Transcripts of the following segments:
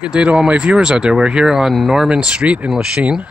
Good day to all my viewers out there. We're here on Norman Street in Lachine.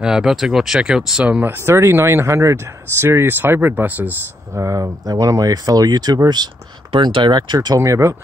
Uh, about to go check out some 3900 series hybrid buses uh, that one of my fellow YouTubers, Burnt Director, told me about.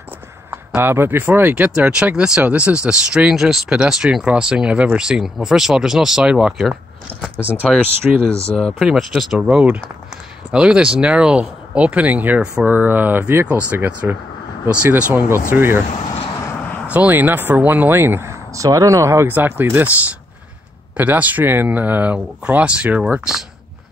Uh, but before I get there, check this out. This is the strangest pedestrian crossing I've ever seen. Well, first of all, there's no sidewalk here. This entire street is uh, pretty much just a road. Now look at this narrow opening here for uh, vehicles to get through. You'll see this one go through here. It's only enough for one lane. So I don't know how exactly this pedestrian uh, cross here works.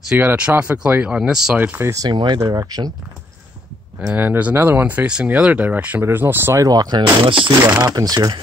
So you got a traffic light on this side facing my direction. And there's another one facing the other direction, but there's no sidewalk or anything. Let's see what happens here.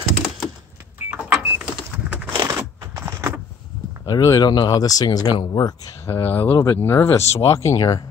I really don't know how this thing is going to work. Uh, a little bit nervous walking here.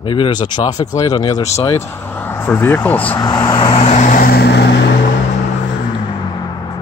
Maybe there's a traffic light on the other side for vehicles.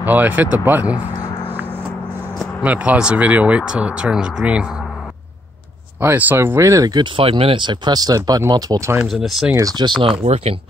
Well, I hit the button. I'm gonna pause the video, wait till it turns green. Alright, so I've waited a good five minutes. I pressed that button multiple times and this thing is just not working.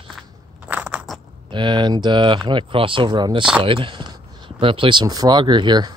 And uh, I'm gonna cross over on this side. I'm gonna play some Frogger here.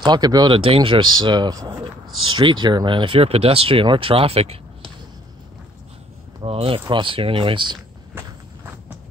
Talk about a dangerous uh, street here, man. If you're a pedestrian or traffic. Well, I'm gonna cross here anyways.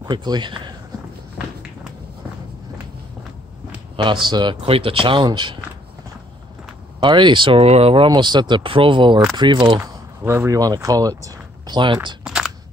Quickly. That's uh, quite the challenge. Alrighty, so we're, we're, almost at the Provo or Prevo, wherever you want to call it, plant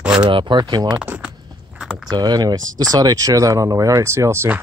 or uh, parking lot. But uh, anyways, just thought I'd share that on the way. Alright, see y'all soon.